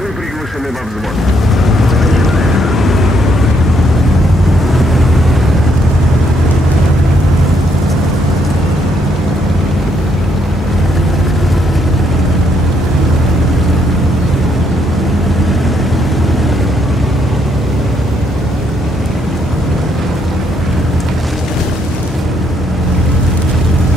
Wyprig musimy ma w.